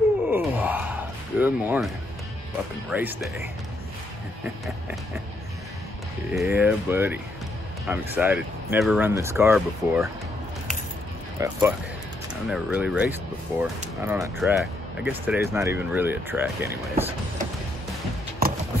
Oh, good morning. Fucking race day. yeah, buddy. I'm excited. Never run this car before. Well, fuck. I've never really raced before. Not on a track. I guess today's not even really a track anyways.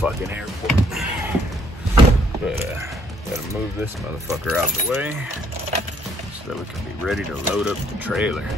Fucking airport. But, uh, gotta move this motherfucker out the way so that we can be ready to load up the trailer.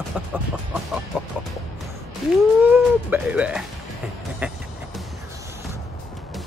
Woo, baby.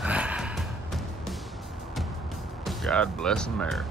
God bless America.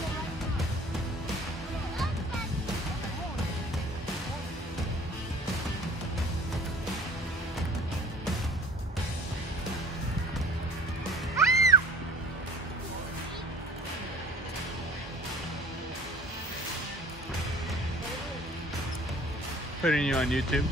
putting you on YouTube.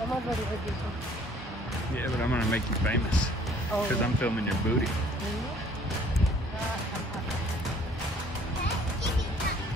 I'm already. Yeah, but I'm gonna make you famous. Because oh, yeah. I'm filming your booty.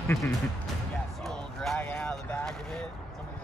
out of the back of it.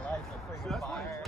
Lights freaking fire.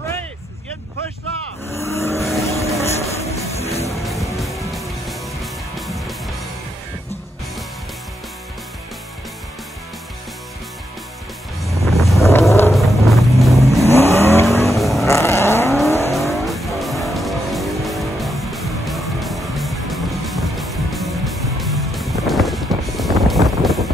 race. He's getting pushed off.